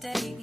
mistake.